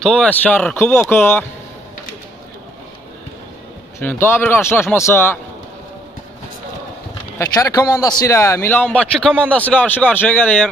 Toveskar Kuboku. Şimdi daha bir qarşılaşması. Həkəri komandası ilə Milan Bakı komandası qarşı-qarşıya gəlir.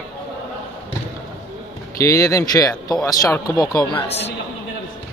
Qeyd edim ki, Toveskar Kuboku məhz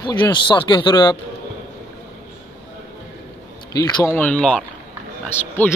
bu gün start götürüb. İlk oyunlar məhz bu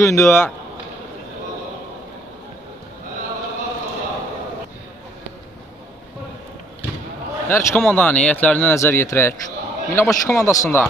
Hər iki komandanın heyətlərinə nəzər yetirək. Milabaşı komandasında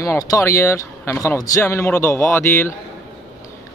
İmanov Tariyer, Həmixanov Cəmil Muradov, Adil,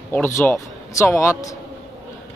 Orzov, Cavad,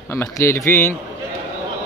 Məhməd Lelvin,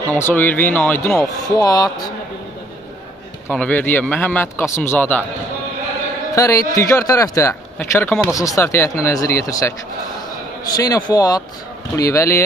Namazov Elvin, Aydınov, Fuat, Tanrıverdiyev, Məhəmməd Qasımzadə. Fərid digər tərəfdə Həkəri komandasının start heyətinə nəzər yetirsək. Hüseynov Fuat, Quliyevəli,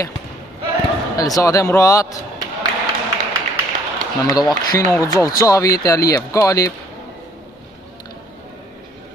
Əlizadə Murad, Məmmədov Akşin, Orucov, Cavid, Əliyev, Qalib,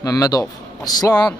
Məmmədov, Aslan,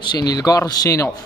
Hüseyin İlqar, Hüseynov,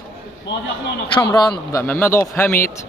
Kamran və Məmmədov, Həmid.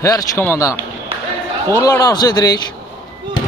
Hər iki komanda uğurlar arzu edirik.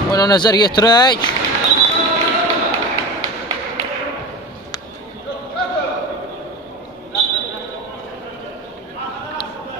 Oyuna nəzər yetirək.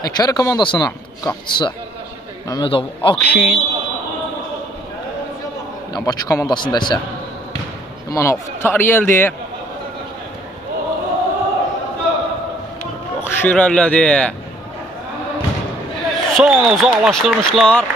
Həkəri komandasına qapçısı Məmmədov Akşin. Yəni Bakı komandasında isə İmanov Tariyeldir Çox şirəllədi Son uzaqlaşdırmışlar.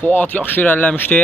Fuat yaxşı irəliləmişdi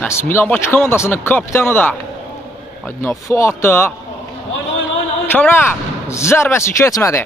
Məhz Milan Bakı komandasının kapitanı da Aydınov Fuatdır Sonra zərbəsi keçmədi.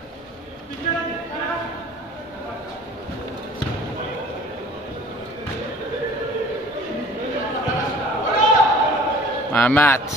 Məhməd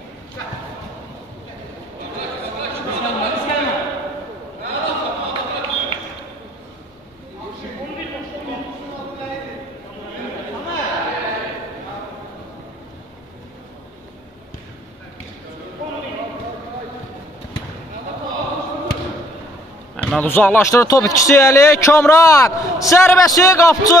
Məhəmməd uzaqlaşdırır top itkisi Əli Kamran zərbəsi qapçı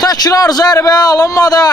təkrar zərbə alınmadı.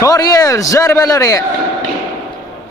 Tariyel zərbələri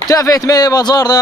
dəf etməyi bacardı.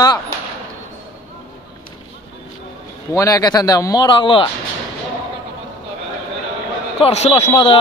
Bu oyun həqiqətən də maraqlı. Qarşılaşmada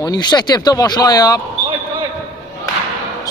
oyun yüksək tempdə başlayıb.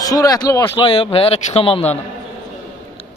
Sürətli başlayıb hər iki komandanın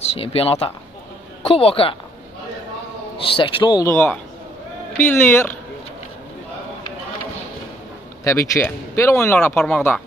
çempionata, kuboka. İstəkli olduğu bilinir. Təbii ki, belə oyunlar aparmaqda.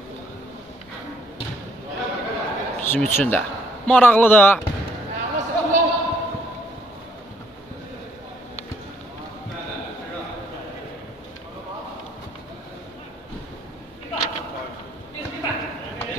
Bizim üçün də. Maraqlıdır.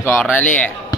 Qarəli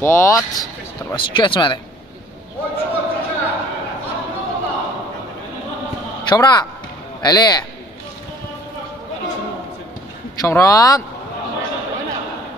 Fuat. Turbəsi keçmədi. Kamran. Əli. Kamran.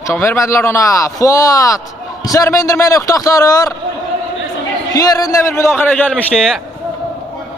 Can vermədilər ona. Fuat. Zərbə indirməyə nöqtə axtarır. Yerində bir müdaxilə gəlmişdi.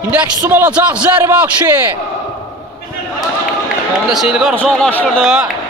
İndi əksum olacaq zərbə akşı. Hamdə Seyliqar uzaqlaşdırdı. Elə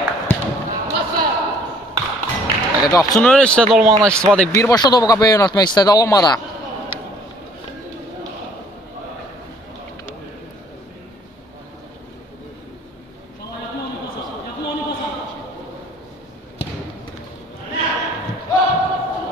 qapçının ön istədi olmağından istifadə edib. Birbaşa topu qapıya yönəltmək istədi, alınmadı.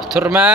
Ötürmə.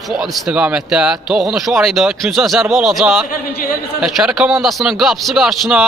Fuad istiqamətdə. Toxunuş var idi. Küncə zərbə olacaq. Həkəri komandasının qapısı qarşısına.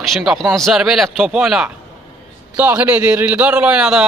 Akşin qapıdan zərbə ilə top oyna. Daxil edir. İlqarıl oynadı.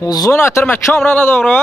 Uzun ötürmə Kamrana doğru.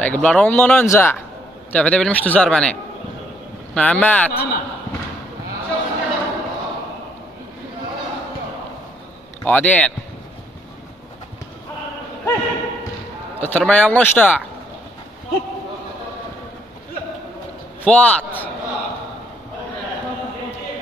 Rəqiblər ondan öncə dəf edə bilmişdi zərbəni. Məhəmməd. Adil. Ötürmə yanlışdı. Fuat.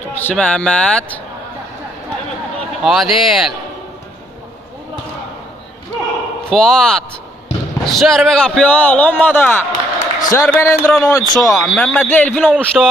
Topçu Məhəmməd. Adil. Fuat. Zərbə qapıya alınmadı. Zərbəni indirən oyuncu Məmmədli Elfin olmuşdu.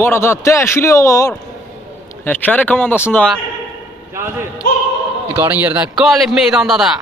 Bu arada dəyişiklik olur. Həkəri e, komandasında. Diqarın yerinə qalib meydanda da.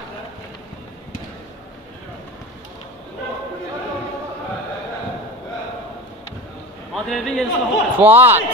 Fuat.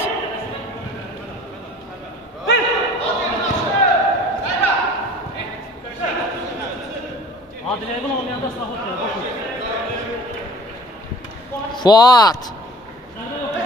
Fuat. Fuat.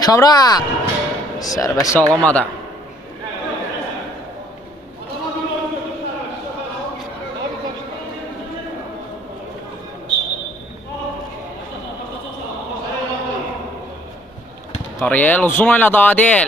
Kamran. Sərbəsi alamadı. Tariyel uzun oynadı Adil.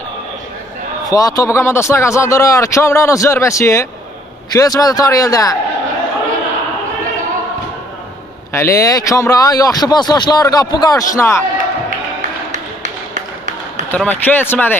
Fuat topu komandasına qazandırır. Kamranın zərbəsi. Keçmədi Tariyeldən. Əli Kamran yaxşı paslaşlar qapı qarşısına. Ötürmə keçmədi.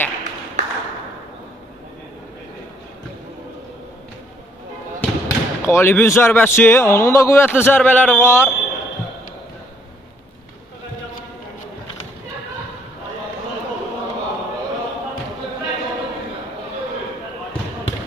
Qalibin zərbəsi, onun da qüvvətli zərbələri var.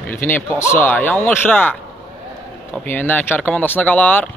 Elfinin pası, yanlışra. Top yenidən kar komandasında qalar.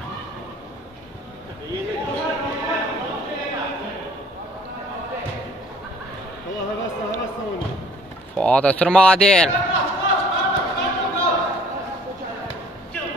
Fuat ötürmə Adil.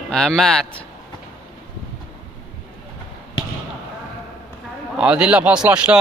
Məhəmməd. Adillə paslaşdı.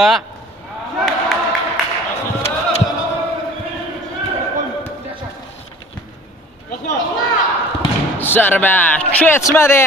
Zərbə keçmədi.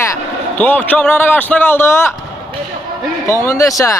Top Kamrana qarşısında qaldı. Tomunda isə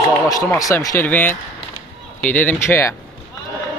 uzaqlaşdırmaq istəmişdi Elvin. Qeyd edim ki,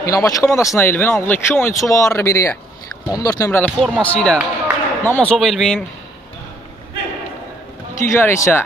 İnanbaşı komandasına Elvin adlı 2 oyunçu var. Biri 14 nömrəli forması ilə Namazov Elvin. Digəri isə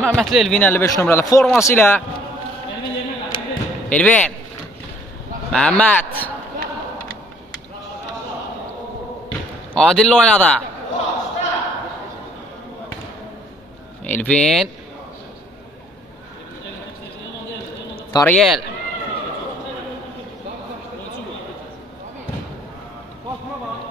Məhmədli Elvin 55 nömrəli forması ilə Elvin Məhəmməd Adillə oynadı Elvin Tariel.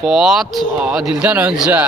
Fuat Adil'den önce.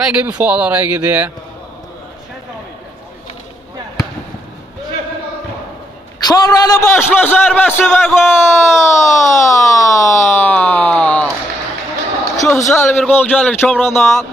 Rakibi Fuat araya girdi. Çavralı başla zərbesi ve gol! Güzel bir gol gelir Çavrandan.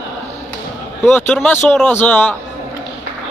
Götürme sonrası.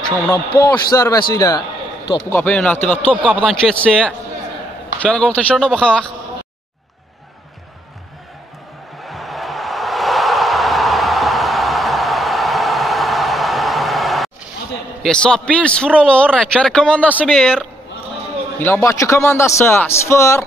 Çavran boş zərbesi ile topu qapıya yönəltdi və top qapıdan keçsi. Gəlin qol təkrarına baxaq. Hesab 1-0 olur. Rəkəri komandası 1. İlan Bakı komandası 0.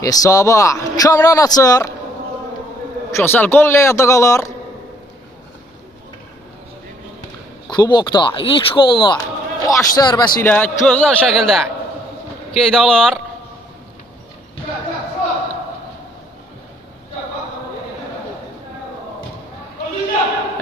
Hesabı Kamran açır. Gözəl gol ilə yadda qalır. Kubokda ilk qolunu baş zərbəsi ilə gözəl şəkildə qeyd alır.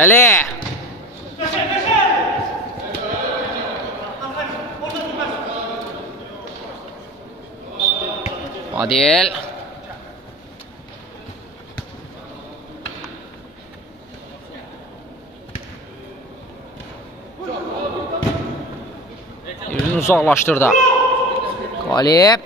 Əli. Adil. Özünü uzaqlaşdırdı. Qalib.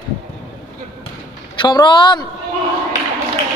Kamran.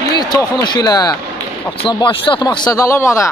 Bir toxunuş ilə qapısından baş atmaq istədi, alamadı.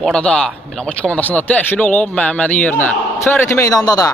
Orada Milan Bakı komandasında dəyişiklik olub Məhəmmədin yerinə. Fərid meydanda da.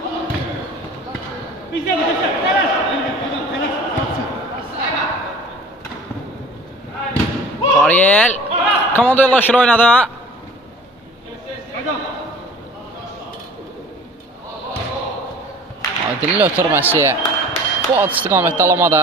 Ariel. Kamando yıllaşır oynadı. Dilin ötürməsi. Bu ad istiqamətdə alamada.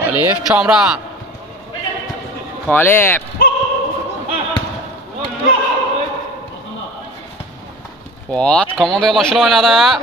Xalif Kamran. Xalif. Fuat komanda yollaşılı oynadı.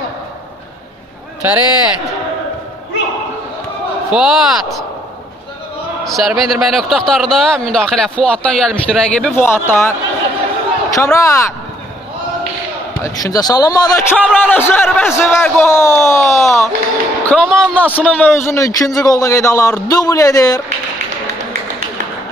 Ferit. Fuat. Sərbə indirməyə nöqtə axtardı. Müdaxilə Fuatdan gəlmişdi. Rəqibi Fuatdan. Kamran. Düşüncə salınmadı. Kamranın zərbəsi və qol. Komandasının və özünün ikinci qolunu qeyd alar. Dubl edir.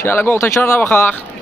Gələ qol təkrarına baxaq.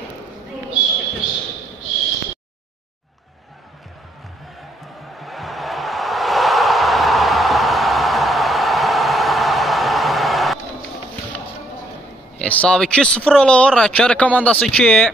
Hesab 2-0 olur. Hakkari komandası 2.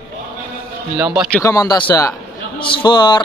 Milan Bakı komandası 0.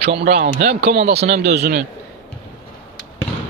John hem komandasını hem de özünü.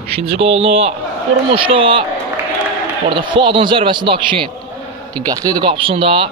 İkinci qolunu vurmuşdu. Orada Fuadın zərbəsi Dakşin. Diqqətlidir qapısında.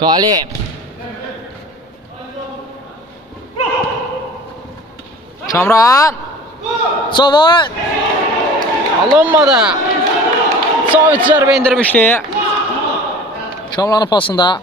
Qalib. Kamran. Savoy. Alınmadı. Savit zərbə indirmişdi. Kamranın pasında.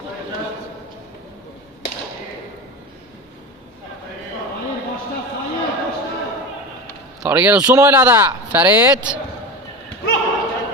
Tarık uzun oynadı. Ferit.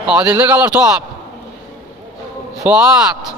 Adildə qalır top. Fuat.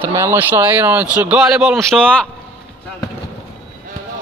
Tırmayanlaşlara giren oyuncusu galip olmuştu.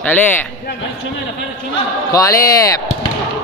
Əli. Qalib.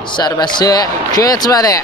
Sərbəsi keçmədi.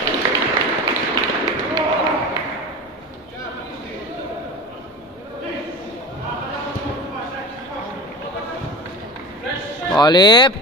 Qalib.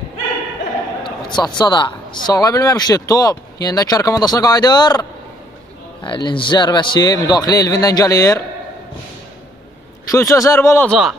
Çatsa da sağla bilməmişdi. Top yenə kar komandasına qayıdır. Əlin zərbəsi müdaxilə Elvindən gəlir. Küçə zərbə olacaq.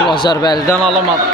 Yusuf Azərbəlidən alamadı.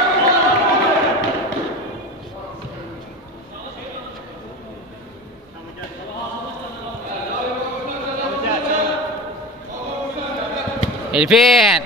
Elvin.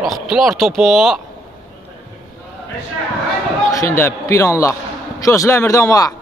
Bıraxdılar topu. Şimdi bir anla gözləmirdi ama.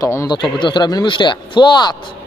Tamam da topu götürə bilmişdi. Fuat.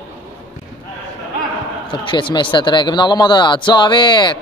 Top keçmək istədi, rəqibini alamadı. Cavid.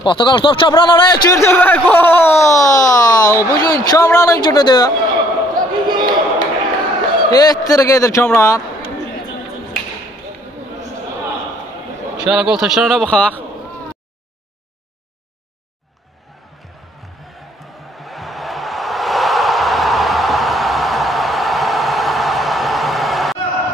Portugal top Kamran araya girdi və gol! Bugün Kamranın günüdür. Ettir gedir Kamran. Şöyle gol taşlarına baxaq.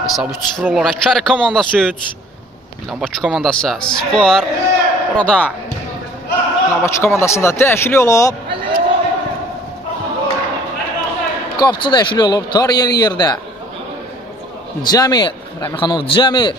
Hesab 3-0 olaraq Kəri komandası 3. Milan Bakı komandası 0. Burada Milan Bakı komandasında dəyişiklik olub. Qapçı dəyişiklik olub. Tar yeni yerdə. Cəmil, Rəmixanov Cəmil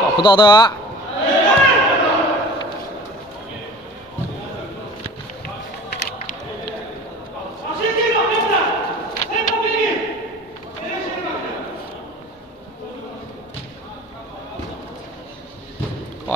qapıda da.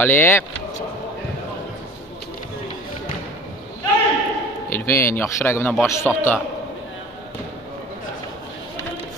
Qalib. Elvin yaxşı rəqiblə baş tutatdı.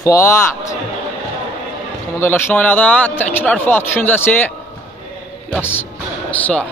Fuat. Komandalaşını oynadı. Təkrar Fuat düşüncəsi. Biraz sağ.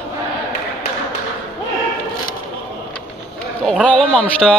Doğru alınmamışdı.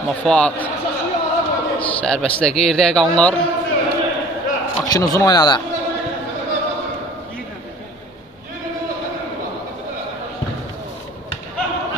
Amma Fuat sərbəstdə qeyridə qalınlar. Akşin uzun oynadı.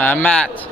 Məhəmməd.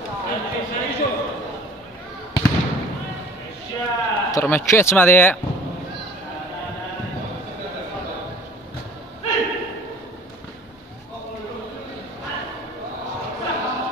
Tırmək keçmədi.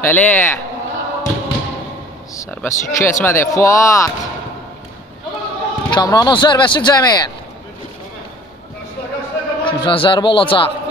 Bəli. Sərbəsi keçmədi. Fuat. Kamranın zərbəsi Cəmil. Kimsən zərbə olacaq.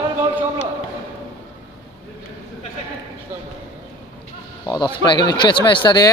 Fuat atıb rəqibini keçmək istədi.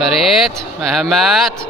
Fərid, Məhəmməd.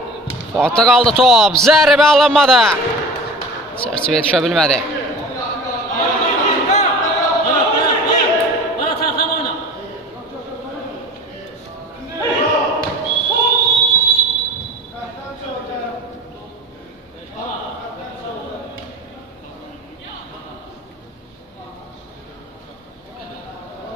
Fuatda qaldı top. Zərbə alınmadı. Çərçivəyə düşə bilmədi.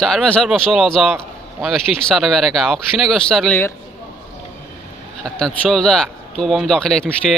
Cərimə zərbəsi olacaq. Oynadakı ilk sarı vərəqə Akşinə göstərilir. Xətdən çöldə Tuba müdaxilə etmişdi.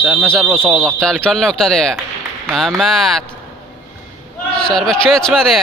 Sərmə zərbəsi olacaq. Təhlükəli nöqtədir. Məhəmməd. Sərbə keçmədi.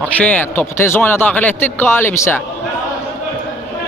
Akşin topu tez oyuna daxil etdi. Qalib isə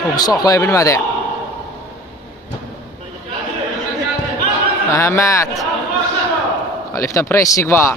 topu saxlaya bilmədi. Məhəmməd. Qalibdən pressing var.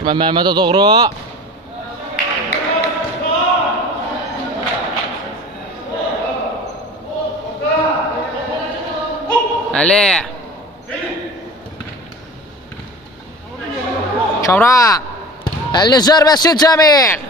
Məhəmmədə doğru. Əli. Kamran. Əlini zərbəsi Cəmil.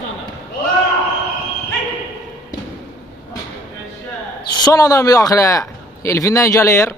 Son anda müdaxilə. Elfindən gəlir.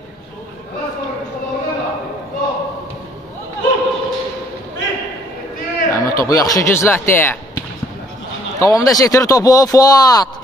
Məhəmməd topu yaxşı gizlətdi. Davamda sektir topu Fuat.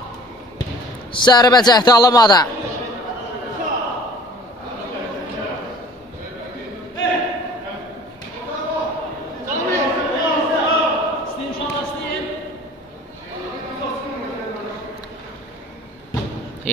Zərbə cəhdi alınmadı.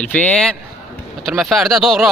Elfin. Götürme Feride doğru.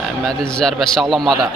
Məhmədin zərbəsi alınmadı.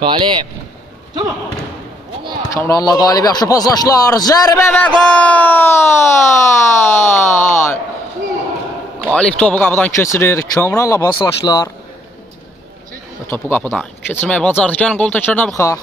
Qalib. Tamam. Kamranla Qalib yaxşı paslaşlar. Zərbə və gol! Qalib topu qapıdan keçirir. Kamranla paslaşlar. Və topu qapıdan keçirməyi bacardı. Gəlin qol təkrarına baxaq.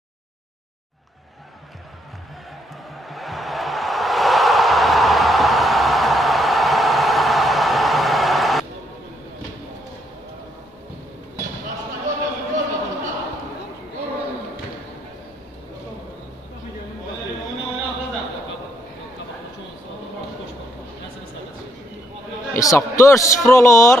Hesab 4-0 olur.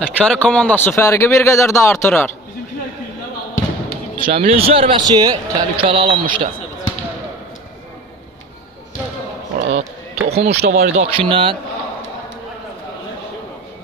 Həkkari komandası fərqi bir qədər də artırır. Cəmilin zərbəsi təhlükəli alınmışdı. Orada Toxunuş da var idi Akşindən.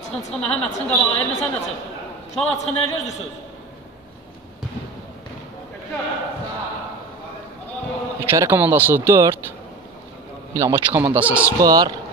Çıxın, çıxın, Məhəmməd, çıxın qabağa, Elmi sən də çıx. Uşaqlar çıxın, nəyə gözlürsünüz? İçəri komandası 4. Milan Bakı komandası 0.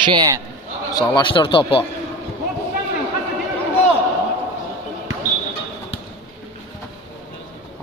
Akşin uzaqlaşdır topu.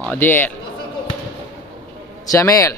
Adil. Cəmil.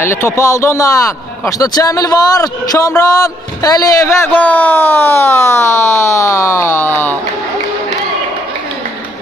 Əli topu aldı ondan. Qarşıda Cəmil var. Kamran Əliyev və gol!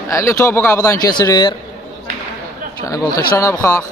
Əli topu qapıdan keçirir. Kəni qol təkrarına baxaq.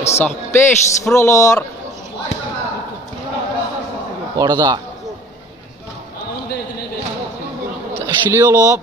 Hesab 5-0 olur. Bu təşkili olub.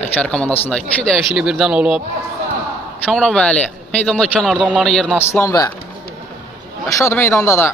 Əkər komandasında 2 dəyişiklik birdən olub. Kamran və Əli meydanda kənarda onların yerinə Aslan və Rəşad meydanda da.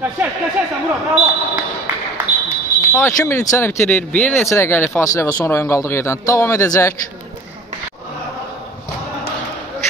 Qəşəng, qəşəngsən Murad, bravo. Hakim birinci səni bitirir. Bir neçə dəqiqəlik fasilə və sonra oyun qaldığı yerdən davam edəcək.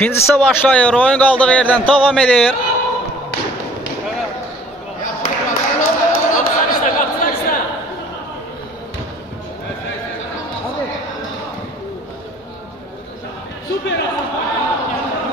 İkincisi başlayır. Oyun qaldığı yerdən davam edir.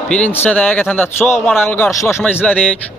Birincisi də həqiqətən də çox maraqlı qarşılaşma izlədik.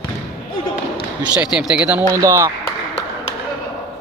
Yüksək tempdə gedən oyunda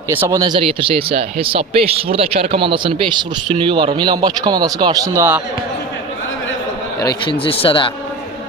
hesaba nəzər yetirsəksə, hesab 5-0-da Kari komandasının 5-0 üstünlüyü var. Milan Bakı komandası qarşısında. Yəni ikinci hissədə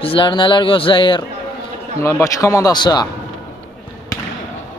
bizləri nələr gözləyir? Milan Bakı komandası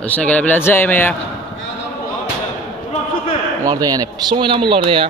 özünə gələ biləcəkmi? Onlar da yəni pis oynamırlar deyə.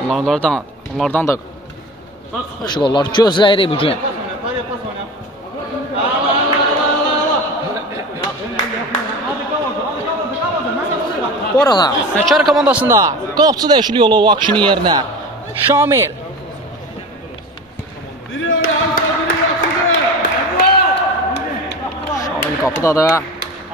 Onlardan, onlardan da yaxşı qollar gözləyirik bu Oradan Məşər komandasında qapçı dəyişiliyor o Akşinin yerinə. Şamil. Şamil qapıdadır.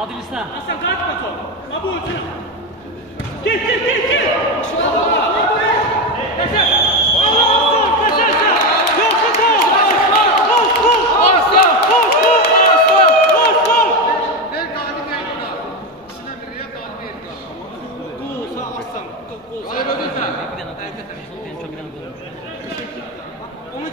Adil İslam. Hasan qaç bakalım. Git git git.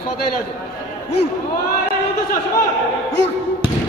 İfadə elədi. Şaşma. Vur.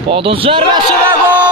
Fodun zərbəsi və gol!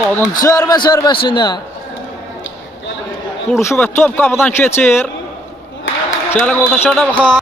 Fodun zərbə zərbəsində vuruşu və top qapıdan keçir. Gələ qol təkrarına baxaq.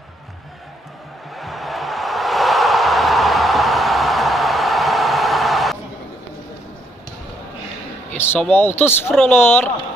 Hesab 6-0 olur.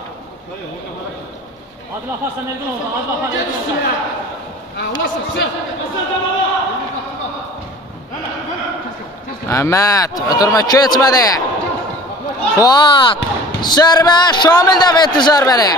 Adil aparsan Elgin orada, Adil aparsan Elgin orada. Əhməd, ötürmə keçmədi. Fuat, zərbə, Şamil dəf etdi zərbəni.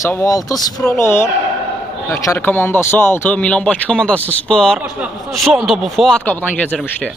Hesab 6-0 olur. Həkəri komandası 6, Milan Bakı komandası 0. Son topu Fuat qapıdan keçirmişdi.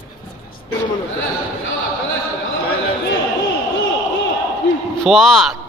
Fuat.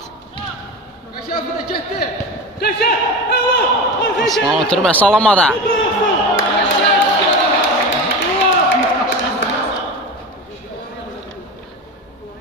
Aslan ötürməsi alamadı.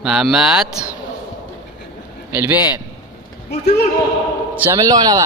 Məhəmməd. Elvin. Cemil'le oynadı.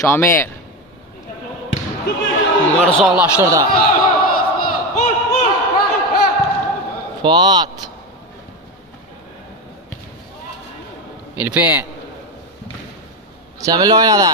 Şamil. Bunları zorlaştırdı Fuat. Filipe. Cemil oynadı.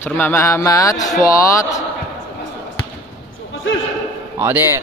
Turma Mehmet, Fuat. Adil.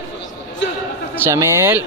Cemil.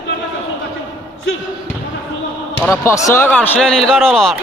Ora pası qarşılayan İlqar olar.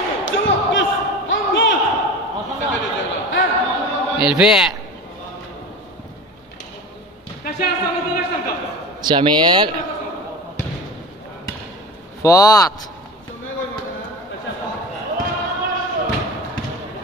Elfi. Cemil. Fuat.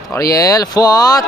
Ariel, Fuat.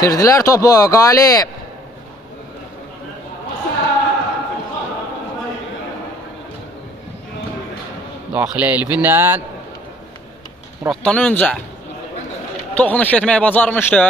Tirdilər topu, qalib. Daxilə Elfinlə Muraddan öncə toxunuş etməyi bacarmışdı.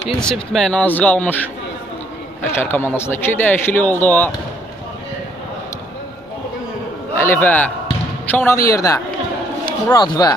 İkincisi bitməyinə az qalmış. Həkər komandasında 2 dəyişiklik oldu. Əlifə Kamranın yerinə Murad və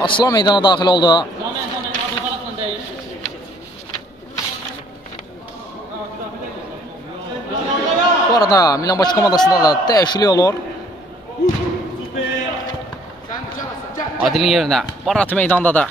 Aslan meydana daxil oldu. Bu arada Milan Bakı komandasında da dəyişiklik olur. Adilin yerinə Barat meydandadır.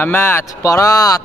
Əhməd, Barat.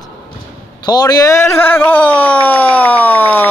Toriel və gol!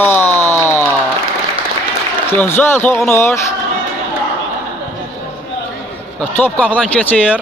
Gözəl toxunuş. Top qapıdan keçir.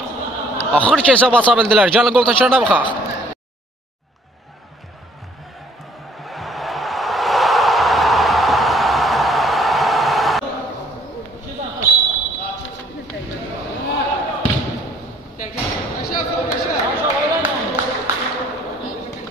Axır ki hesab aça bildilər. Gəlin qol təkrarına baxaq.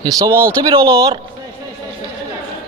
Hesab 6-1 olur.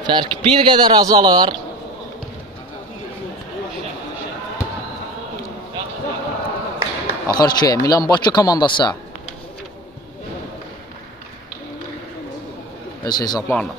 Fərq bir qədər azalır. Axır ki, Milan Bakı komandası öz hesablarla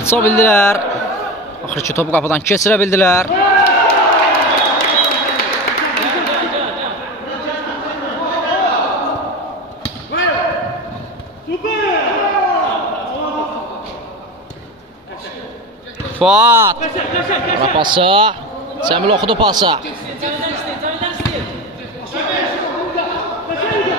aça bildilər. Axır ki, topu qapıdan keçirə bildilər. Fuat. Pası. Cəmil oxudu pası.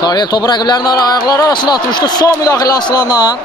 Tariyel topu rəqiblərin ara- ayaqları arasına atmışdı. Son müdaxilə Aslandan.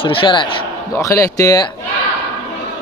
Sürüşərək daxil etdi.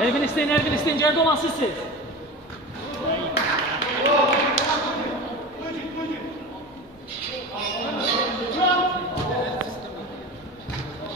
Elvin isteyin, Elvin isteyin. Geride olan sizsiniz.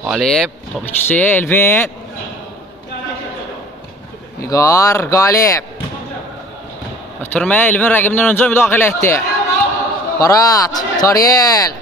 Qalib, top ikisi Elvin. İqar, Qalib. Ötürmə Elvin rəqibindən öncə müdaxilə etdi. Barat, Tariel.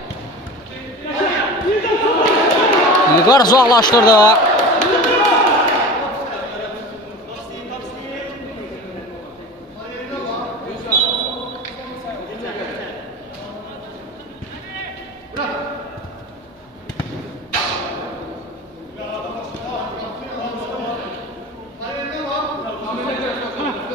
Ilgar uzaqlaşdırdı.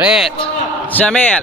ريت جميل.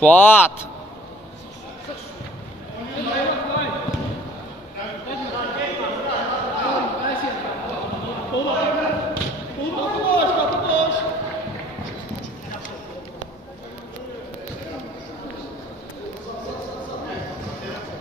فواط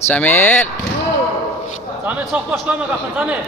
جميل. زمین ساخت باش کنم گفتم زمین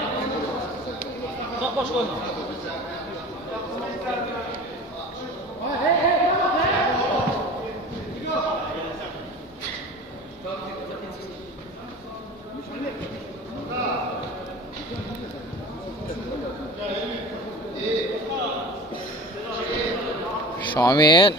Şamil.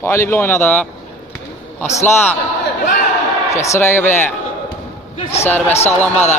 Qalibli oynadı. Aslan. Keçir rəqibinə. Sərbəst alınmadı.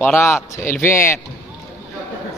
Barat, Elvin.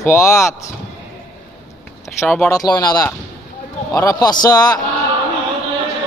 Fuat. Təkrar Baratla oynadı. Ara pası.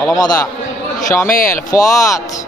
Alamadı. Şamil, Fuat.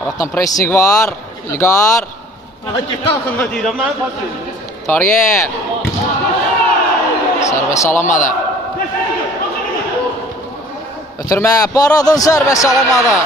Baratdan pressing var. İlqar. Tariq. Sərbəst alınmadı. Ötürmə. Baradın sərbəst alınmadı.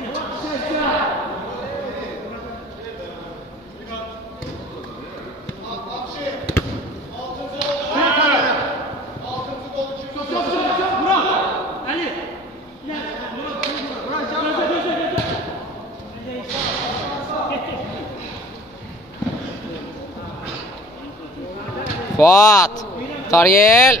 Fuat. Tariel.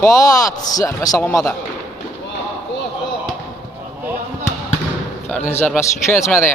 Fuat. Zərbəsi alınmadı. Fərdin zərbəsi keçmədi.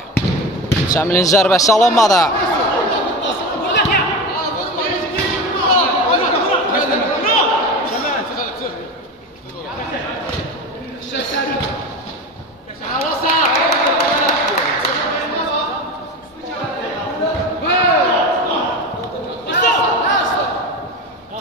Cəmilin zərbəsi alınmadı.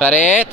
فريد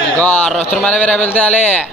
الجار ترمى لفيرابيل دالي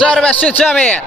ضربة شوت جميل.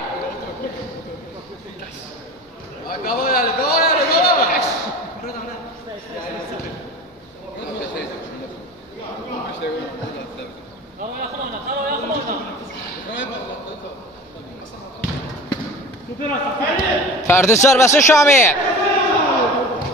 فرد الضربة شو شامير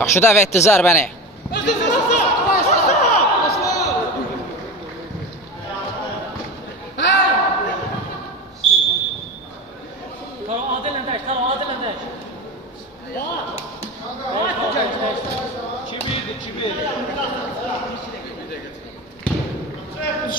Yaxşı dəvə etdi zərbəni.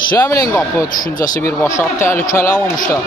Cəmilin qapı düşüncəsi birbaşa təhlükəli alınmışdı.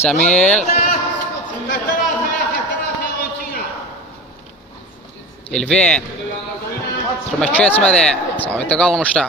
Oyunçuyla. Elvin. Sürmə keçmədi. Sabitdə qalmışdı.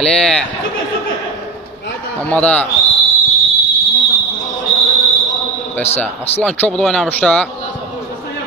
Əli. Amma da. Bəsə, Aslan Kobud oynamışdı.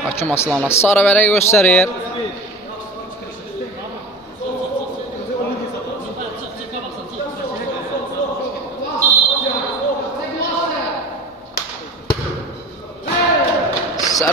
Hakim Aslan'a sarı vərəq göstərir.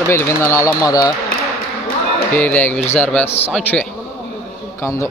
Zərbə Elvindən alınmadı. Dəqiq bir zərbə. Sanki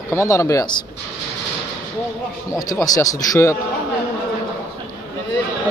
komandanın biraz motivasiyası düşüb.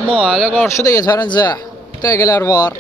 Amma hələ qarşıda yetərincə dəqiqələr var.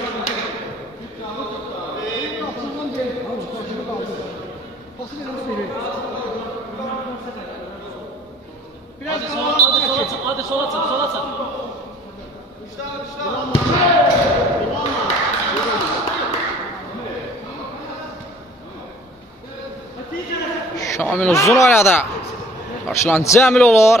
Qarşılan Cəmil olur.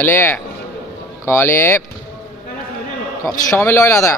Əli. Qalib. Şamil oynadı.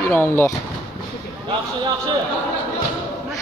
Bir anlıq.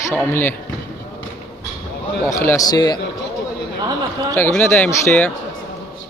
Şamili. Baxiləsi rəqibinə dəymişdi.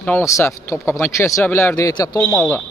Anlıq səhv. Top qapıdan keçirə bilərdi. Ehtiyatlı olmalıdır.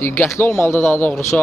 Diqqətli olmalıdır daha doğrusu.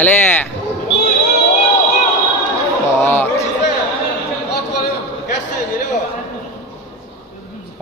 Əli.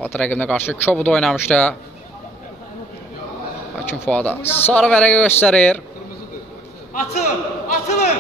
At rəqibinə qarşı Kobuda oynamışdı. Hakim Fuada sarı vərəqə göstərir. Açılın, açılın.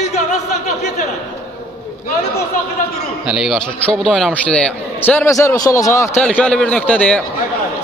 İlqar Aslan qapıya tərəf. Qalib olsa axıda durur. Hələ qarşı Kobuda oynamışdı deyə. Zərbə zərbəsi olacaq. Təhlükəli bir nöqtədir.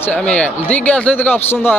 Cəmiyyət diqqətlidir qapısında.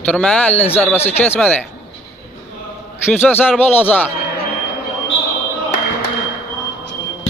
Ötürmə əlinin zərbəsi keçmədi. Küncə zərbə olacaq.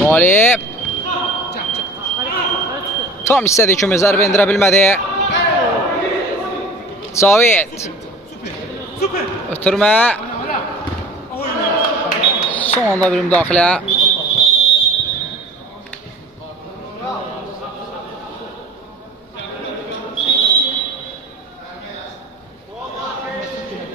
Qalib. Tam istədiyi kimi zərbə endirə bilmədi. Cavid. Süper. Ötürmə. Son anda bir müdaxilə.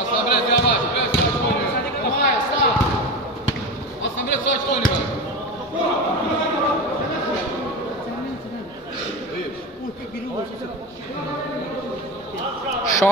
Aslan biraz yavaş. Biraz sakin oynuyor. Tamam sağ. Aslan biraz sakin oynuyor.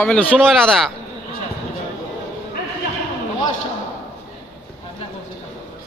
Şamil uzun oynadı.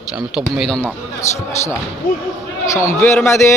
Cəmil topu meydandan çıxmasına. Şam vermədi.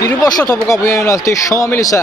Biri başa topu qapıya yönəltdi. Şamil isə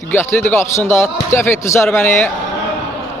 diqqətlidir qapısında. Dəf etdi zərbəni.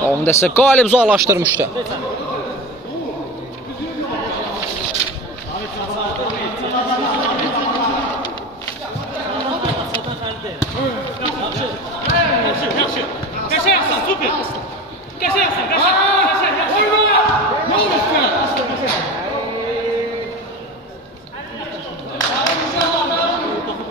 Davamında isə qalib uzaqlaşdırmışdı.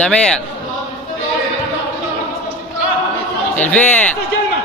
Cəmil. Elvin.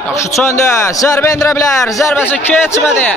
Yaxşı çöndü. Zərbə endirə bilər. Zərbəsi keçmədi.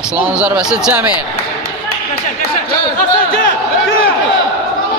Aslanın zərbəsi Cəmil.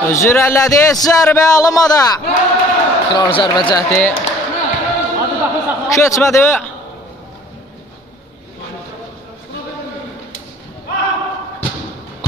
Özü irəlilədi. Zərbə alınmadı. Tekrar zərbə cəhdi. Keçmədi.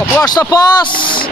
Qapı qarşıda pas.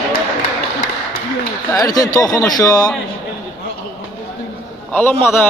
Fəridin toxunuşu. Alınmadı.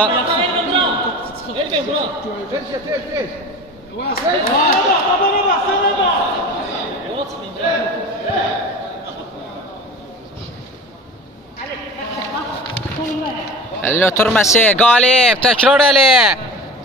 Əlin ötürməsi, qalib, təkrar əli.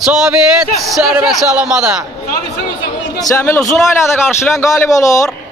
Cavid, zərbəsi alınmadı. Cəmil uzun oynadı, qarşılayan qalib olur.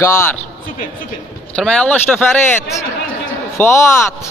Qar. Bitirməyə Allah ştöfər et. Fuat.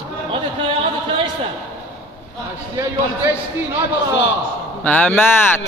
Məhəmməd.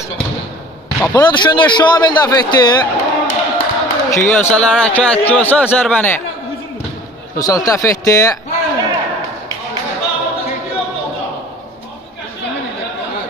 Qapını düşündü, Şamil dəf etdi. İki gözəl hərəkət, gözəl zərbəni. Gözəl dəf etdi.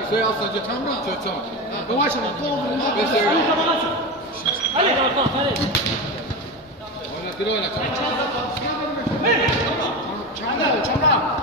Söyə şey, alsanca, tamam, çöçəm. Yavaş, yavaş, doldurma. Gir oyna. Çamra, çamra.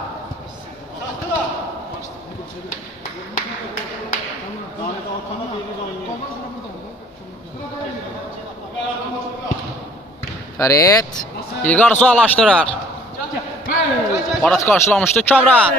Çatıla. Tamam. Daha Ferit İlqar suallaşdırır. Barat qarşılamışdı Kamran.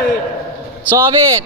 Cavit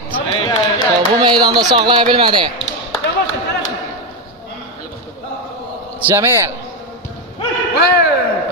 bu meydanda saxlaya bilmədi. Cəmil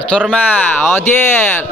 ترمى عادل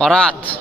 برات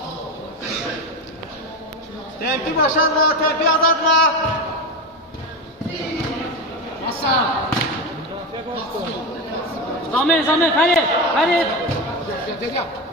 Samet, Samet, Ferit, Ferit.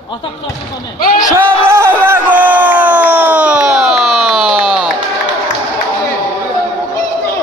Atak tutarsın Samet. Şabah ve gol!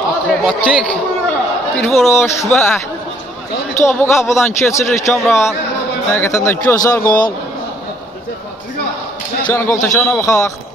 Akrobatik bir vuruş ve topu kapıdan keçirir Kamran. Həqiqətən də gözəl gol. Can gol təşəkkürünə baxaq.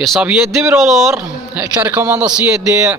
Hesab 7-1 olur. Həkəri komandası 7.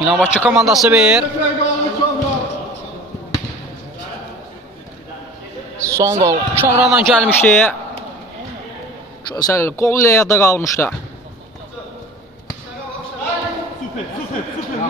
İnanbaşı komandası 1. Tekrar qaldı Kamran. Son qol Kamrandan gəlmişdi. Gözəl qol leyada qalmışdı.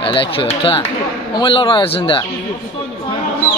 Hələ ki, ötən oyunlar ərzində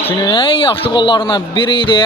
günün ən yaxşı qollarından biri idi.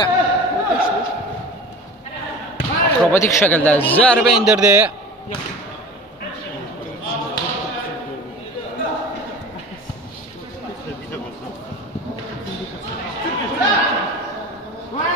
Akrobatik şəkildə zərbə indirdi.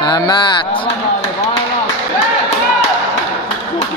Əhməd.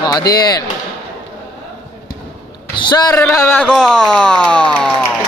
Adil. Zərbə və qol.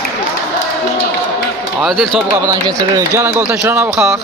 Adil topu qapıdan keçirir. Gəlin qol təkrarına baxaq.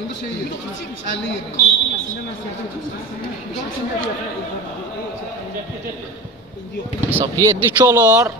İndi şey yedi. 50 yedi. Hesab 7-2 olur.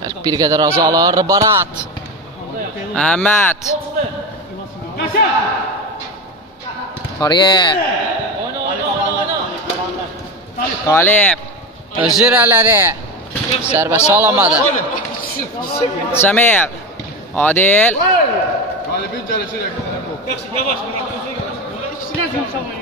Fərq bir qədər azalır. Barat. Əhməd. Kariyer. Qalib. Özür elədi. Sərbəst alamadı. Səmir. Adil. Qalibin gəlişi rəqəmlər bu. Yaxşı, yavaş. İkisini oynayın.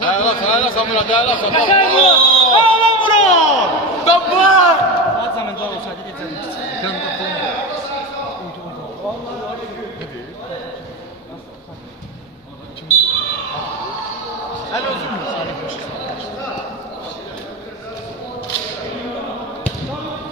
Dayanaq, dayanaq Samura, dayanaq Samura. Bura! Dabbar! Hadi zaman daha olsaydı geçerdik.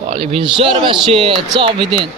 Qalibin zərbəsi Cavidin.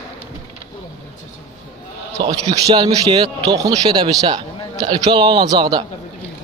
Taç yüksəlmişdi. Toxunuş edə bilsə təhlükəli alınacaqdı.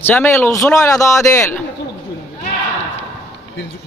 Cemil uzun oynadı Adil. Birinci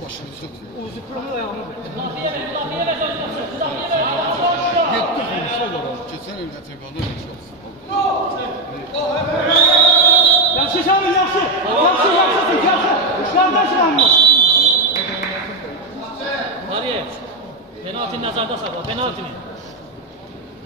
Penaltini nazarda sakla, penaltini.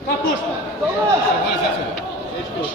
Kapış. Doğru. Doğru. Doğru. Doğru.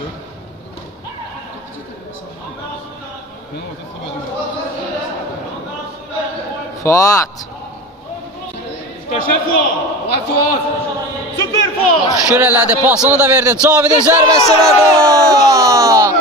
Doğru. Faul. Super faul. Şükür elədi. Pasını da verdi. Cavidin zərbəsi və gol.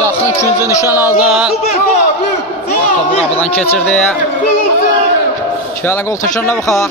Yaxın ikinci nişan aldı. Super faul. Topu qapıdan keçirdi. Gəlin qol təkrarına baxaq.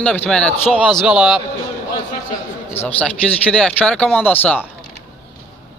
Artıq oyun da bitməyinə çox az qalıb. Hesab 8-2-də Kəri komandası.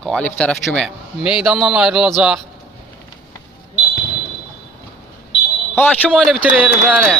Qalib tərəf kimi meydandan ayrılacaq. Hakim oyunu bitirir, bəli.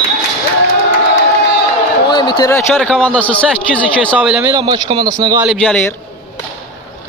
Oyun bitirir, Kəri komandası 8-2 hesab Milan Bakı komandasına qalib gəlir.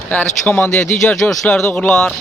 Hər iki komandaya digər görüşlərdə uğurlar.